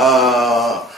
어,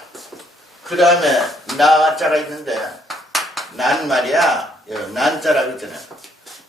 그 다음에 나자가 있는데 난 말이야. 여, 난자라고 있잖아요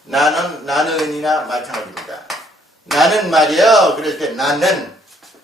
나는 나는이나 마찬가지입니다. 나는 말이야 그럴 때 나는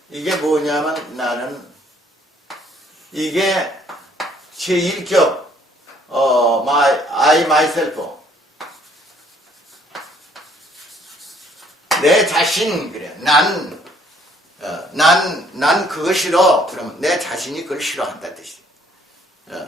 이게 뭐냐면 나는 이게 제1격 어, my, I myself. 내 자신 그래. 난 어, 난, 난 그거 싫어. 그러면 내 자신이 그걸 싫어한다 뜻이. 어,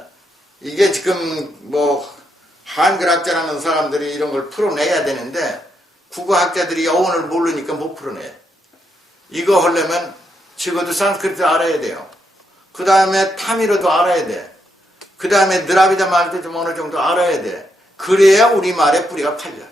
이게 지금 뭐 한글학자라는 사람들이 이런 걸 풀어내야 되는데 국어학자들이 어원을 모르니까 못 풀어내. 이거 하려면 적어도 산스크리트 알아야 돼요. 그 다음에 타미르도 알아야 돼. 그 다음에 드라비다 말도 좀 어느 정도 알아야 돼. 그래야 우리 말의 뿌리가 팔려.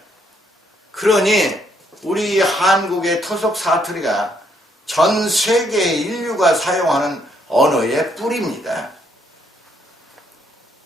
그러니 우리 한국의 토속 사투리가 전 세계 인류가 사용하는 언어의 뿌리입니다.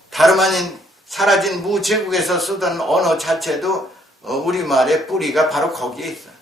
다름 아닌 사라진 무제국에서 쓰던 언어 자체도 어, 우리말의 뿌리가 바로 거기에 있어요.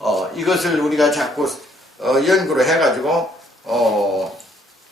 어, 이것을 우리가 자꾸 어, 연구를 해가지고 어,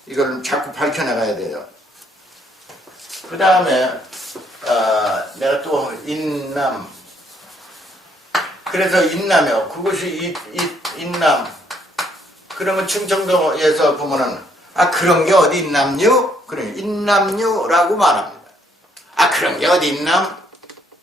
이걸 자꾸 밝혀나가야 돼요. 그 다음에 어, 내가 또 인남 그래서 인남이요. 그것이 이, 이, 인남. 그러면 충청도에서 보면은 아 그런 게 어디 있남요? 그래 인남요라고 말합니다. 아 그런 게 어디 있남?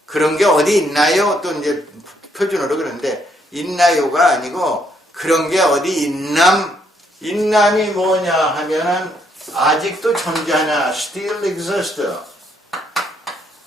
그런 게 어디 있나요? 또 이제 표준어로 그러는데 있나요가 아니고 그런 게 어디 있남? 있남이 뭐냐 하면은 아직도 존재하냐? Still exist.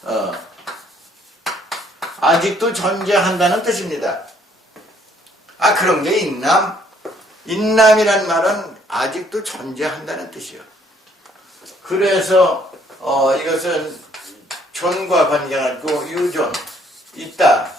어. 아직도 존재한다는 뜻입니다. 아, 그런 게 있남? 있남이란 말은 아직도 존재한다는 뜻이요. 그래서, 어, 이것은 존과 관계하고 유존, 있다.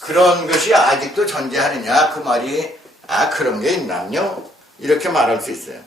그런 것이 아직도 존재하느냐? 그 말이, 아, 그런 게 있남요? 이렇게 말할 수 있어요.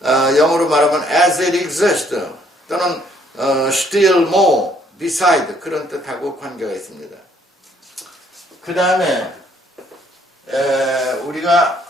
어, 영어로 말하면 as it exists 또는 어, still more beside 그런 뜻하고 관계가 있습니다. 그 다음에 우리가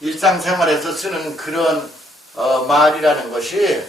일상생활에서 쓰는 그런 어, 말이라는 것이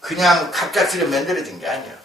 그냥 갑작스레 만들어진 게 아니에요.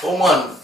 보면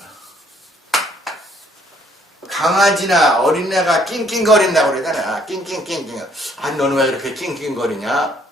강아지나 어린애가 낑낑거린다고 그러잖아. 낑낑낑낑. 아, 너는 왜 그렇게 낑낑거리냐?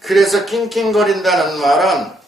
그래서 낑낑거린다는 말은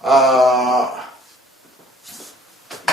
아,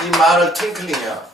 이 말을 팅클링이야.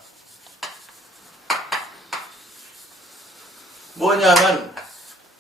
뭐냐면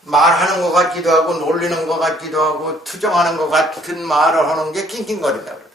말하는 것 같기도 하고 놀리는 것 같기도 하고 투정하는 것 같은 말을 하는 게 낑낑거린다 그러다.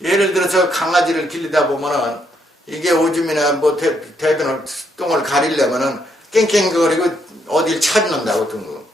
예를 들어서 강아지를 길리다 보면은 이게 오줌이나 뭐 대, 대변을 똥을 가리려면은 낑낑거리고 어딜 찾는다고 둥거.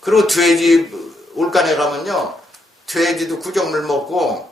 그리고 돼지 울간에 가면요 돼지도 구정물 먹고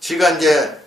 지가 이제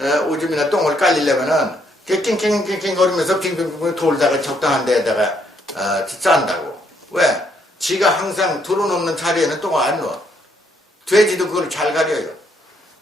에, 오줌이나 똥을 깔리려면은 낑낑낑낑 거리면서 빙빙빙 돌다가 적당한 데에다가 어, 싼다고. 왜? 지가 항상 들어놓는 자리에는 똥을 안 넣어. 돼지도 그걸 잘 가려요.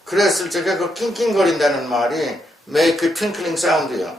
그랬을 적에 그 낑낑거린다는 말이 make twinkling sound요.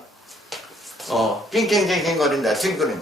어, 낑낑낑낑 거린다, 팅클링.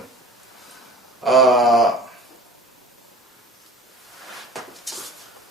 어,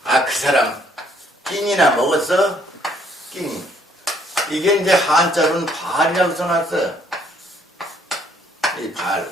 아, 그 사람, 끼니나 먹었어? 끼니. 이게 이제 한자로는 발이라고 써놨어요. 이 발.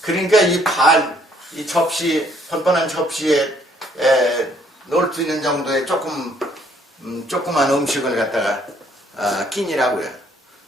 그러니까 이 발, 이 접시, 뻔뻔한 접시에 놓을 수 있는 정도의 조금, 음, 조그만 음식을 갖다가, 아, 끼니라고 그래.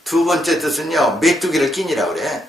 두 번째 뜻은요, 메뚜기를 끼니라고 그래.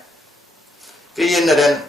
그 옛날엔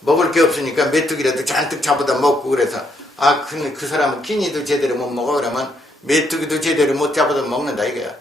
먹을 게 없으니까 메뚜기라도 잔뜩 잡아다 먹고 그래서 아, 그, 그 사람은 끼니도 제대로 못 먹어. 그러면 메뚜기도 제대로 못 잡아도 먹는다 이거야.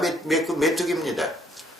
메, 메, 메뚜기입니다.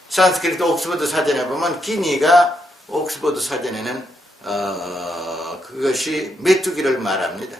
산스크리트 옥스퍼드 사전에 보면 끼니가 옥스퍼드 사전에는 어, 그것이 메뚜기를 말합니다.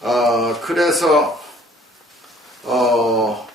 어, 그래서 어,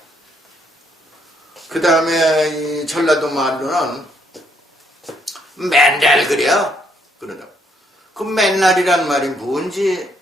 그 다음에 이 전라도 말로는 맨날 그래요. 그러다. 그 맨날이란 말이 뭔지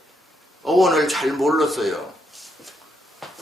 어원을 잘 몰랐어요.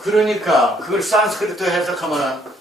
그러니까 그걸 산스크리트 해석하면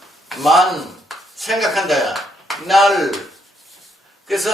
만 생각한다. 날. 그래서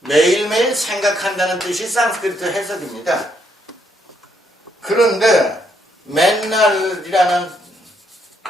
매일매일 생각한다는 뜻이 산스크리트 해석입니다. 그런데 맨날이라는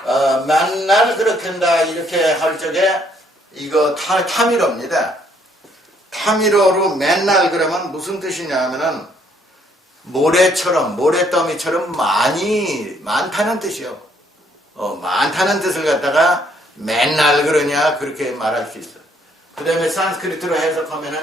어, 맨날 그렇게 한다 이렇게 할 적에 이거 타, 타미로입니다. 타미로로 맨날 그러면 무슨 뜻이냐면은 모래처럼 모래더미처럼 많이 많다는 뜻이요. 어, 많다는 뜻을 갖다가 맨날 그러냐 그렇게 말할 수 있어. 그 다음에 산스크리트로 해석하면은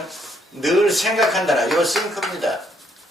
늘 생각한다라. 요 싱크입니다.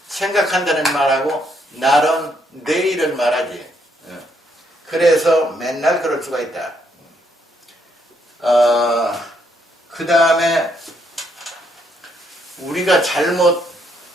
생각한다는 말하고 날은 내일을 말하지. 어. 그래서 맨날 그럴 수가 있다. 어, 그 다음에 우리가 잘못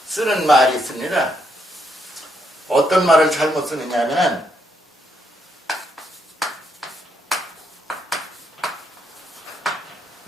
쓰는 말이 있습니다. 어떤 말을 잘못 쓰느냐면은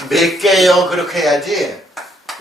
몇 개요? 그렇게 해야지.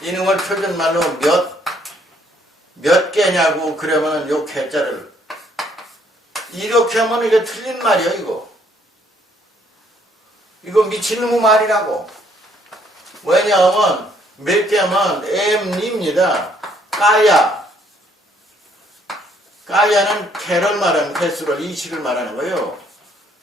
이놈을 표준말로 몇, 몇 개냐고 그러면은 요 개자를. 이렇게 하면 이게 틀린 말이야 이거. 이거 미친놈의 말이라고. 왜냐하면 몇 개하면 M입니다. 까야 까야는 개를 말하는 개수를 이치를 말하는 거예요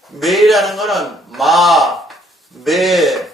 매라는 거는 마, 매,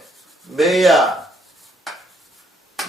매야,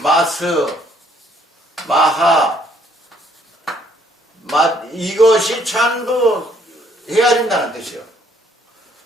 마스, 마하, 마, 이것이 전부 헤아린다는 뜻이요.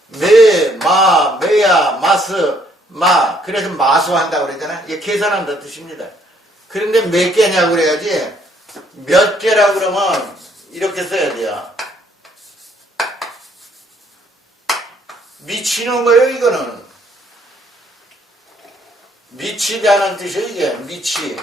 매, 마, 매야, 마스, 마. 그래서 마수한다고 그러잖아요. 이게 계산한다는 뜻입니다. 그런데 몇 개냐고 그래야지 몇 개라고 그러면 이렇게 써야 돼요. 미치는 거예요, 이거는. 미치다는 뜻이에요, 이게. 미치.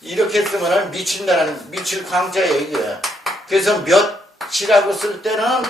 이렇게 쓰면은 미친다는, 미칠 광자예요, 이게. 그래서 몇이라고 쓸 때는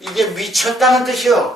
이게 미쳤다는 뜻이요.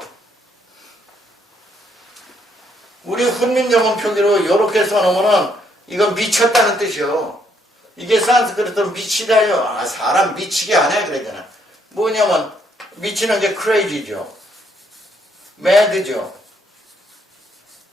우리 훈민정음 표기로 이렇게 써놓으면은 이건 미쳤다는 뜻이요. 이게 산스크리트로 미치다요. 아, 사람 미치게 안 해, 그러잖아. 뭐냐면, 미치는 게 crazy죠. mad죠.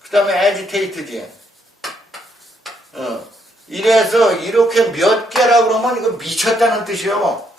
그 다음에 agitate지. 어. 이래서 이렇게 몇 개라고 그러면 이거 미쳤다는 뜻이요.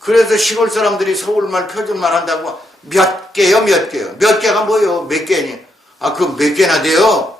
그래서 시골 사람들이 서울말 표준말 한다고 몇 개요, 몇 개요. 몇 개가 뭐요? 몇 개니? 아, 그 몇 개나 돼요?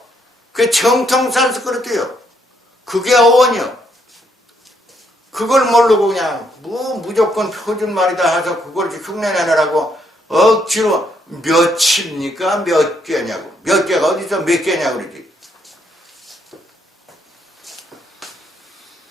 그게 정통 산스크리트요. 그게 어원이요. 그걸 모르고 그냥 뭐 무조건 표준말이다 해서 그걸 흉내내느라고 억지로 몇입니까? 몇 개냐고. 몇 개가 어디서 몇 개냐고 그러지.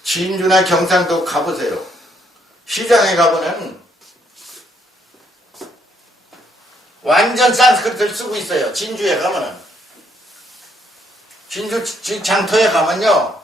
진주나 경상도 가보세요. 시장에 가보면 완전 산스크리트를 쓰고 있어요. 진주에 가면은. 진주 지- 장터에 가면요.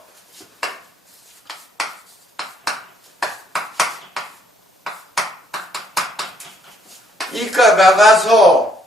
이가가 가서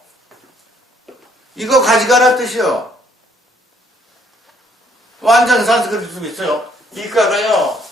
이거 가져가라 뜻이요. 완전 산스크리트 쓰고 있어요. 이가가요.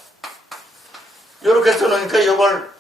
요렇게 써놓으니까 이걸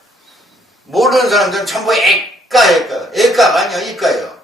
모르는 사람들은 전부 애까 애까 애까가 아니야 이까요.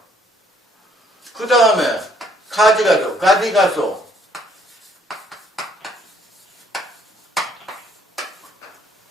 그 다음에 가지가도 가디가소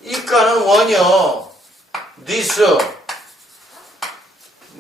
이까는 원이요. this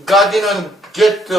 가디는 get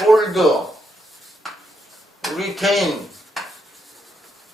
hold retain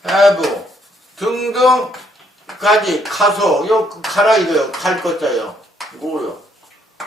have 등등까지 가소. 요 가라 이거요. 갈 것자요. 이거요.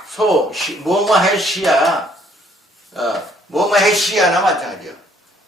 소 시, 뭐뭐 해시야. 어, 뭐뭐 해시야나 마찬가지요.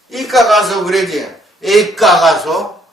이까 가서 그러지. 이까 가서.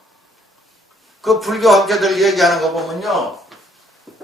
그 불교 학자들 얘기하는 거 보면요.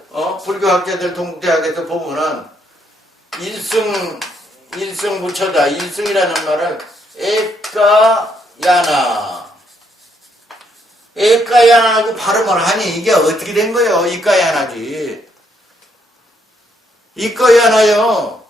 어 불교 학자들 동대학에서 보면은 일승 일승 부처다 일승이라는 말을 에까야나 에까야나고 발음을 하니 이게 어떻게 된 거예요? 이까야나지. 이까야나요.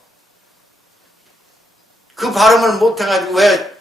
그 발음을 못 해가지고 왜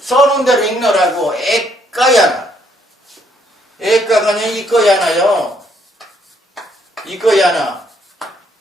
써놓은 대로 읽느라고 에까야나. 에까가 아니라 이까야나요. 이까야나.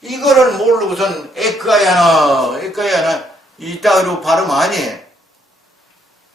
이거를 모르고선 에까야나, 에까야나. 이따위로 발음하니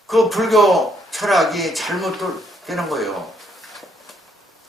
그 불교 철학이 잘못되는 거예요.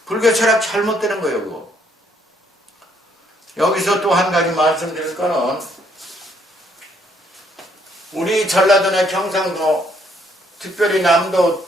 불교 철학 잘못되는 거예요. 그거. 여기서 또 한 가지 말씀드릴 거는 우리 전라도나 경상도 특별히 남도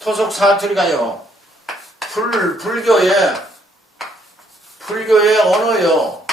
토속 사투리가요. 불, 불교의 불교의 언어요.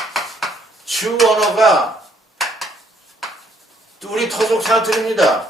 주 언어가 우리 토속 사투리입니다.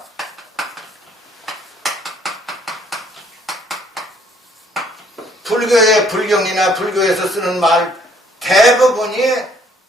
불교의 불경이나 불교에서 쓰는 말 대부분이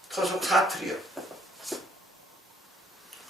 토속 사투리요.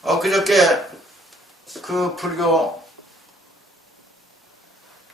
어, 그저께 그 불교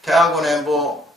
대학원에 뭐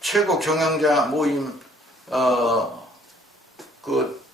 최고 경영자 모임 어그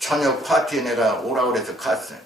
저녁 파티에 내가 오라고 그래서 갔어요.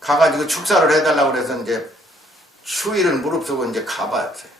가가지고 축사를 해달라고 그래서 이제 추위를 무릅쓰고 이제 가봤어요.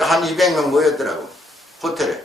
한 200명 모였더라고 호텔에.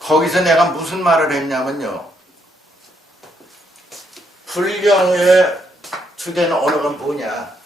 거기서 내가 무슨 말을 했냐면요. 불경의 주된 언어가 뭐냐.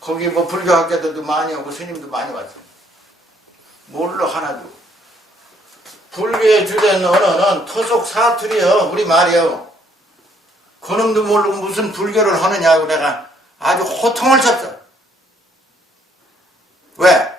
거기 뭐 불교 학자들도 많이 오고 스님도 많이 왔어요. 몰라 하나도. 불교의 주된 언어는 토속 사투리요. 우리 말이요. 그놈도 모르고 무슨 불교를 하느냐고 내가 아주 호통을 쳤어. 왜?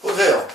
보세요.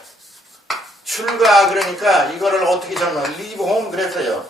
출가 그러니까 이거를 어떻게 적나 리브 홈 그랬어요.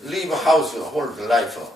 리브 하우스 홀드 라이프.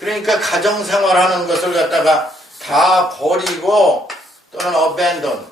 그러니까 가정 생활하는 것을 갖다가 다 버리고 또는 abandon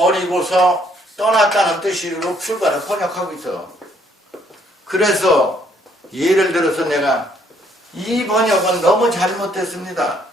버리고서 떠났다는 뜻으로 출가를 번역하고 있어. 그래서 예를 들어서 내가 이 번역은 너무 잘못됐습니다.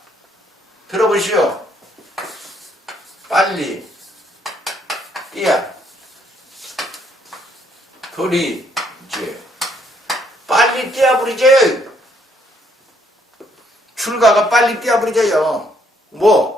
들어보시오. 빨리 띠야 돌이 이제 빨리 띄어버리지 출가가 빨리 띄어버리져요 뭐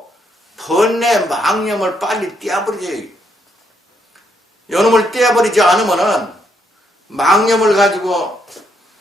번뇌 망념을 빨리 띄어버리지 요놈을 띄어버리지 않으면은 망념을 가지고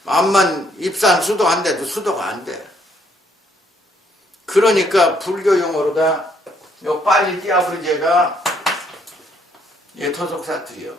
암만 입산 수도한데도 수도가 안 돼. 그러니까 불교 용어로다 요 빨리 띄어버리제가 예, 토속 사투리요.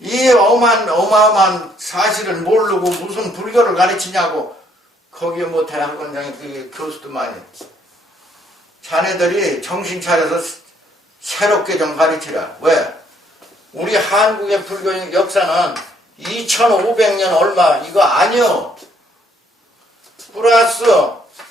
이 어마한, 어마어마한 사실을 모르고 무슨 불교를 가르치냐고 거기에 뭐 대학원장이 그 교수도 많이 자네들이 정신 차려서 새롭게 좀 가르치라. 왜? 우리 한국의 불교 역사는 2500년 얼마 이거 아니요. 플러스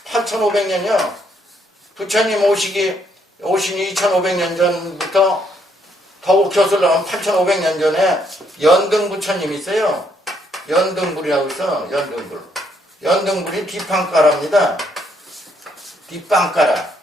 8500년이요. 부처님 오시기 오신 2500년 전부터 더욱 교술하면 8500년 전에 연등 부처님이 있어요. 연등불이라고 있어. 연등불. 연등불이 뒷판가라입니다. 뒷방가라.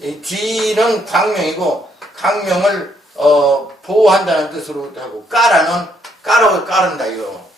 이 뒤는 광명이고 광명을 어, 보호한다는 뜻으로 하고 까라는 까로 까른다 이거.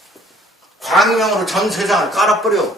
광명으로 전 세상을 깔아버려.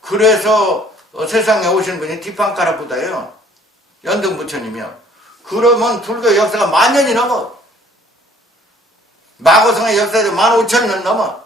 그래서 어, 세상에 오신 분이 뒷방가라보다요. 연등 부처님이요. 그러면 불교 역사가 만 년이 넘어. 마고성의 역사도 만 오천 년 넘어.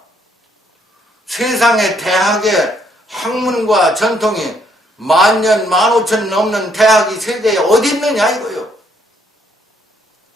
세상의 대학의 학문과 전통이 만 년, 만 오천 넘는 대학이 세계에 어디 있느냐 이거요.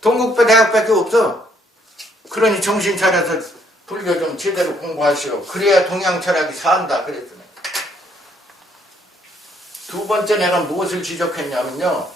동국대 대학밖에 없어. 그러니 정신 차려서 불교 좀 제대로 공부하시오. 그래야 동양 철학이 산다 그랬더니. 두 번째 내가 무엇을 지적했냐면요.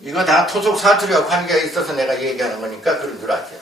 이거 다 토속 사투리와 관계가 있어서 내가 얘기하는 거니까 그런 줄 아세요.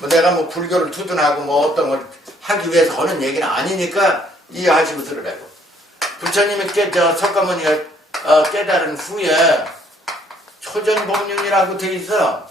뭐 내가 뭐 불교를 투둔하고 뭐 어떤 걸 하기 위해서 하는 얘기는 아니니까 이해하시고 들으라고. 부처님이 깨, 저, 석가모니가 어, 깨달은 후에 초전법륜이라고 돼 있어.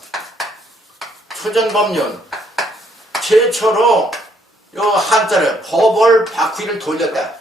초전법륜. 최초로 요 한자를 법을 바퀴를 돌렸다.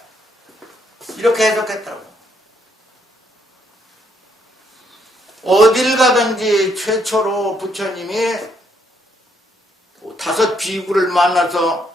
이렇게 해석했다고. 어딜 가든지 최초로 부처님이 다섯 비구를 만나서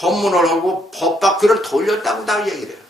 법문을 하고 법바퀴를 돌렸다고 다 얘기를 해요.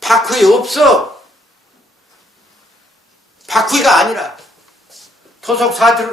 바퀴 없어. 바퀴가 아니라 토속 사투를